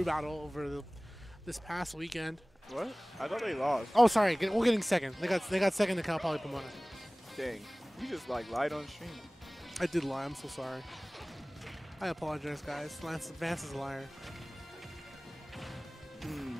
crew battle over the, this past weekend. What? I thought they lost. Oh, sorry, get, we're getting second. They got they got second to Cal Poly Pomona. Dang. You just like lied on stream. I did lie. I'm so sorry. I apologize, guys. Lance Vance is a liar. Hmm.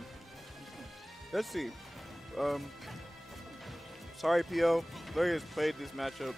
Let's see. Um. Sorry, PO. Larry has played this matchup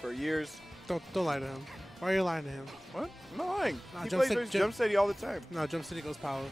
for years. Don't don't lie to him. Why are you lying to him? What? I'm not lying. Nah, he Jump plays City- versus Jump- Jump City all the time. No, Jump City goes power.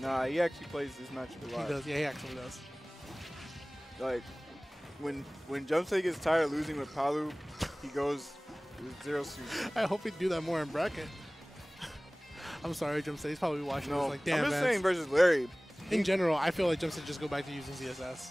Nah, he actually plays this matchup a lot. He does. Yeah, he actually does. Like, when when Jump City gets tired of losing with Palu, he goes zero suit. I hope we do that more in bracket. I'm sorry, Jump City. He's probably watching No, this like, damn, I'm just Vance. saying versus Larry. In general, I feel like Jump City just go back to using ZSS.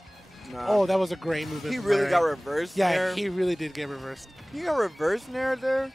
Nah. Oh, that was a great movement. he really Larry. got reversed Yeah, there. he really did get reversed. He got reverse nair there.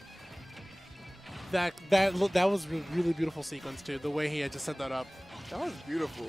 That that that was a really beautiful sequence too. The way he had just set that up. That was beautiful.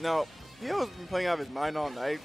Now, Pio's been playing out of his mind all night,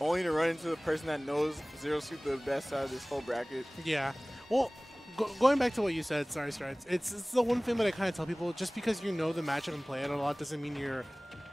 only to run into the person that knows Zero Suit the best out of this whole bracket. Yeah. Well, go, going back to what you said, sorry, Strides. It's, it's the one thing that I kind of tell people: just because you know the matchup and play it a lot doesn't mean you're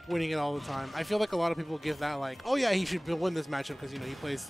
winning it all the time. I feel like a lot of people give that like, oh yeah, he should win this matchup because you know he plays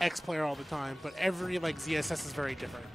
X player all the time. But every like ZSS is very different.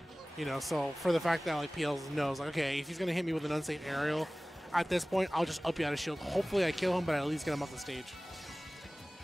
You know, so for the fact that like PL knows, like, okay, if he's gonna hit me with an unsafe aerial, at this point, I'll just up you out of shield. Hopefully, I kill him, but I at least get him off the stage.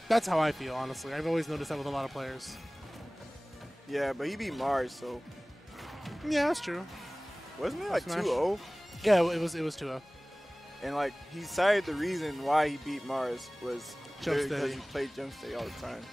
That's how I feel, honestly. I've always noticed that with a lot of players. Yeah, but he beat Mars, so Yeah, that's true. wasn't it like Smash. 2-0? Yeah, it was it was 2 And like he cited the reason why he beat Mars was because he played Jump Steady all the time.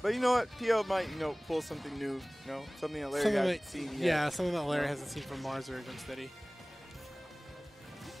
But you know what? PL might you know pull something new, you know, something that Larry Something hasn't that- seen yet. Yeah, something that Larry hasn't seen from Mars or Jump Steady.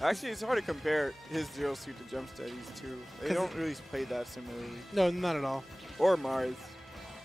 Actually, it's hard to compare his Zero Suit to Jump Steady's too. They don't really play that similarly. No, not at all. Or Mars.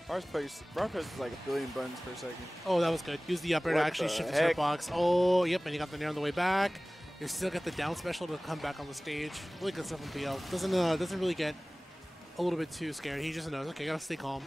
Mars plays. Mars plays like a billion buttons per second. Oh, that was good. Use the upper to actually the shift the heck? box. Oh, yep, and you got the nair on the way back. You still got the down special to come back on the stage. Really good stuff from PL. Doesn't uh, doesn't really get a little bit too scared. He just knows, okay, I gotta stay calm.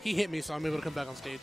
He hit me, so I'm able to come back on stage.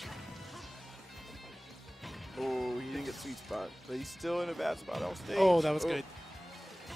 Oh, he didn't get sweet spot, but he's still in a bad spot on stage. Oh, that was oh. good.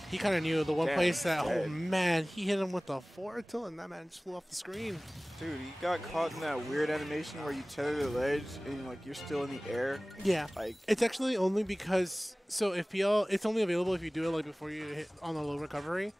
He kind of knew the one Damn, place that, oh man, he hit him with the forward and that man just flew off the screen. Dude, he got caught in that weird animation where you tether the ledge and like you're still in the air. Yeah. Like, It's actually only because so if PL it's only available if you do it like before you hit on the low recovery.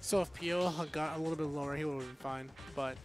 So if Pio got a little bit lower, he would have been fine. But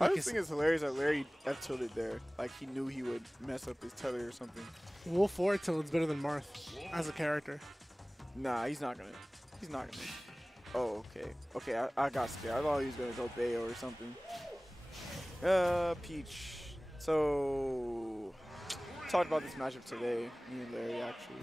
I just think it's hilarious that Larry F tilted there. Like he knew he would mess up his tether or something. Wolf Forward Tilt's better than Marth as a character. Nah, he's not gonna. He's not gonna. Oh, okay. Okay, I, I got scared. I thought he was gonna go Bayo or something. Uh, Peach. So, talked about this matchup today. Me and Larry actually.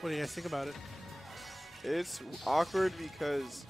What do you guys think about it? It's awkward because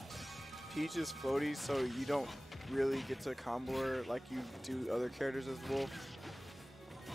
Peach is floaty, so you don't really get to combo her like you do other characters as Wolf.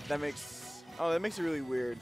That makes oh that makes it really weird.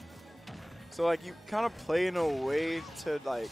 So like you kind of play in a way to like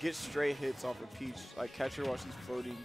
get straight hits off of Peach, like catch her while she's floating.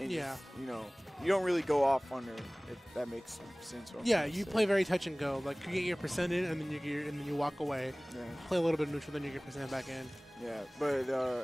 And Yeah. just, you know, you don't really go off on her if that makes sense. Yeah, you say. play very touch and go. Like you get your percent in, and then you get your, and then you walk away. Yeah. Play a little bit neutral, then you get percent back in. Yeah, but uh,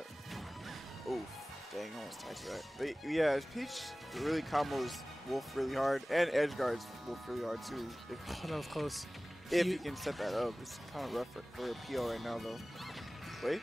oof, dang, almost touched that. But yeah, Peach really combos Wolf really hard, and edge guards Wolf really hard too. If, Oh, that was close. if You- you can set that up, it's kind of rough for, for a PO right now though. Wait.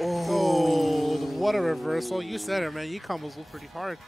Oh, what a reversal! You said it, man. You combos Wolf pretty hard.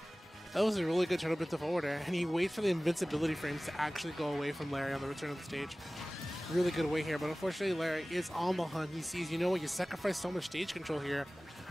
That was a really good turn up into forward air, and he waits for the invincibility frames to actually go away from Larry on the return of the stage. Really good way here, but unfortunately Larry is on the hunt. He sees, you know what, you sacrifice so much stage control here.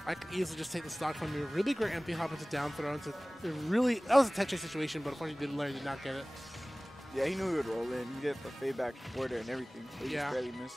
I could easily just take the stock from you. Really great empty hop into down throw. Into it really, that was a touchy situation, but unfortunately did Larry did not get it. Yeah, he knew he would roll in. He did the fade back order and everything. But he Yeah. just barely missed.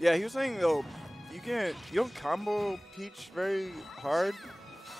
Yeah, he was saying though, you can't you don't combo Peach very hard,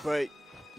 but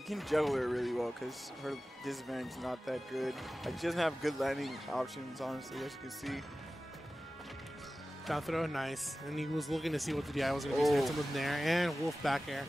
can juggle her really well because her disadvantage is not that good. Like she doesn't have good landing options, honestly, as you can see. Down throw, nice. And he was looking to see what the DI was going to do. So hits Oh. him with Nair and Wolf back air.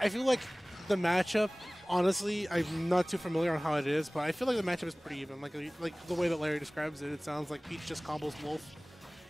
I feel like the matchup honestly, I'm not too familiar on how it is, but I feel like the matchup is pretty even. Like like the way that Larry describes it, it sounds like Peach just combos Wolf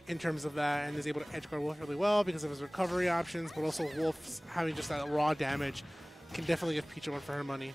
in terms of that and is able to edge guard Wolf really well because of his recovery options, but also Wolf's having just that raw damage can definitely give Peach a run for her money.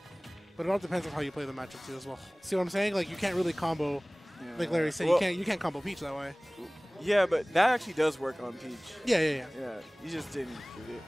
But it all depends on how you play the matchup too as well. See what I'm saying? Like you can't really combo Yeah. like Larry said, Well, you can't you can't combo Peach that way. Yeah, but that actually does work on Peach. Yeah, yeah, yeah. Yeah, you just didn't get it.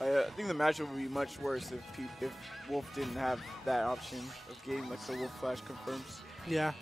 I uh, think the matchup would be much worse if Pe- if Wolf didn't have that option of getting like the Wolf Flash confirms. Yeah.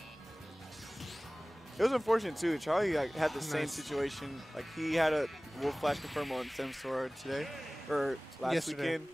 It was unfortunate too. Charlie like, had the same situation. Like he had a Wolf Flash confirm on Samsora today, or last Yesterday. weekend.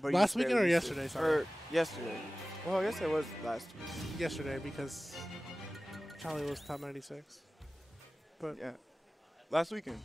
But Last weekend or it. yesterday, sorry? Or yesterday. Well, I guess it was last week. Yesterday because Charlie was top 96. But Yeah, last weekend.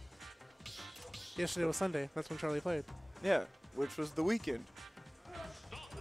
yesterday was Sunday. That's when Charlie played. Yeah, which was the weekend.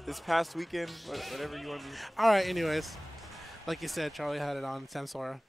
This past weekend, whatever you want to. All right. Anyways, like you said, Charlie had it on Samsora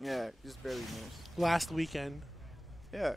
Yeah, just barely missed. last weekend. Yeah.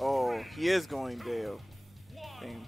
Oh, he is going Bayo. Dang.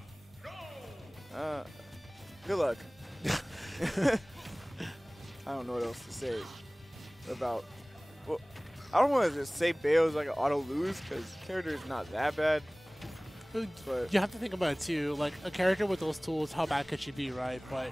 Uh, good luck. I don't know what else to say about. Well, I don't want to just say Bayo's like an auto lose because character is not that bad. But You have to think about it too. Like a character with those tools, how bad could she be, right? But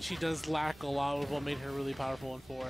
she does lack a lot of what made her really powerful in four.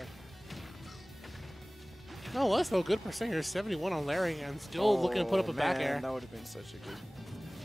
No, less though. Good percent here, 71 on Larry, and still looking to put up Oh, a back air. That would have been such a good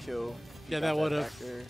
kill. Yeah, that would've. back air.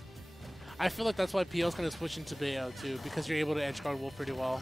I feel like that's why PL's going to switch into Bayo too, because you're able to edge guard Wolf pretty well,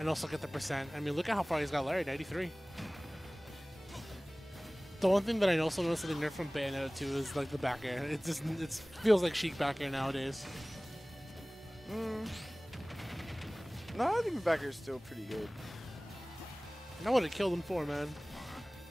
and also get the percent. I mean, look at how far he's got Larry, 93. The one thing that I also noticed that they nerfed from Bayonetta 2 is like the back air. It just it feels like Sheik back air nowadays. Mm. No, I think the is still pretty good. I would have killed in four, man.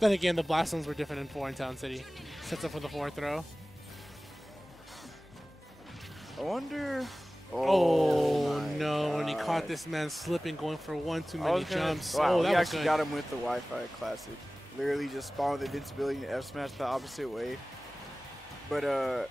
Then again, the blast zones were different in four in Town City. Sets up for the fourth throw. I wonder. Oh, my no! And he caught this man slipping, going for one too many jumps. Wow, oh, that he was actually good. got him with the Wi-Fi classic. Literally just spawned the invincibility and F smash the opposite way. But uh,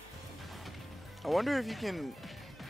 I wonder if you can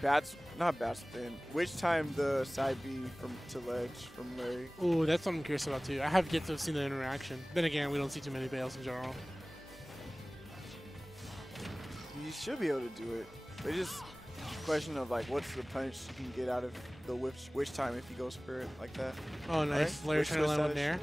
bats not bats spin. Witch Time the side B from to ledge from Larry? Ooh, that's what I'm curious about too. I have yet to have seen the interaction. Then again, we don't see too many Bayos in general. You should be able to do it. But it's just a question of like what's the punch you can get out of the which Witch Time if he goes for it like that. Oh, nice. Right? Larry trying to land one there.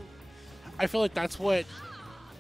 I feel like that's what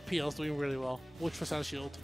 PL's doing really well. Which was out of shield.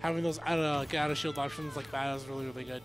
Having those out of, get out of shield options like that is really, really good.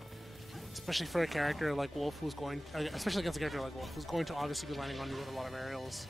Especially for a character like Wolf who's going, uh, especially against a character like Wolf who's going to obviously be landing on you with a lot of aerials.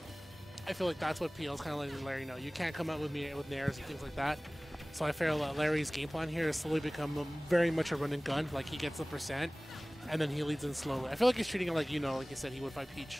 I feel like that's what PL's kind of letting Larry know. You can't come out with me with nairs and things like that. So I feel like Larry's game plan here has slowly become very much a run and gun. Like he gets the percent, and then he leads in slowly. I feel like he's treating it like you know, like you said, he would fight Peach.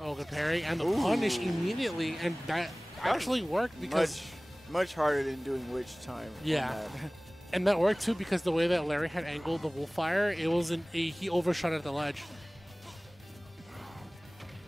Oh, good parry and the punish immediately, and that That actually worked because much much harder than doing Witch Time. Yeah. and that worked too because the way that Larry had angled the wolf fire, it wasn't a, he overshot at the ledge.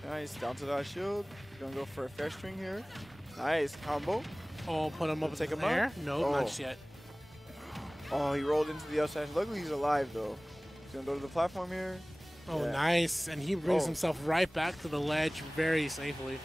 Nice, down to that shield. Gonna go for a fair string here. Nice combo. Oh, put him up Take in him the out? air? No, Oh. not yet. Oh, he rolled into the outside. Luckily, he's alive though. He's gonna go to the platform here. Oh, Yeah. nice, and he brings Oh. himself right back to the ledge very safely.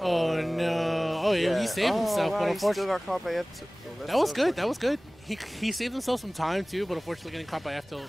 Oh no! Oh yeah, he saved oh, himself, wow, but unfortunately, got caught by F2. Oh, that was so good. That was good. He he saved himself some time too, but unfortunately, getting caught by F tilt.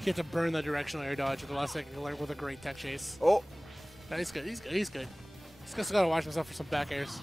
He had to burn that directional air dodge at the last second to learn with a great tech chase. Oh, No, he's good. He's good. He's good. He's just got to watch himself for some back airs.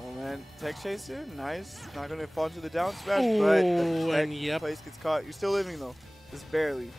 oh man, tech chaser, nice. Not gonna fall into the down smash, Ooh, but the and yep. place gets caught. You're still living though, just barely.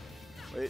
Wait,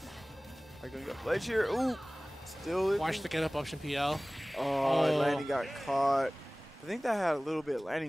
I you gonna go ledge here? Ooh, still. Watch the get up option PL. Oh, Oh. landing got caught. I think that had a little bit landing.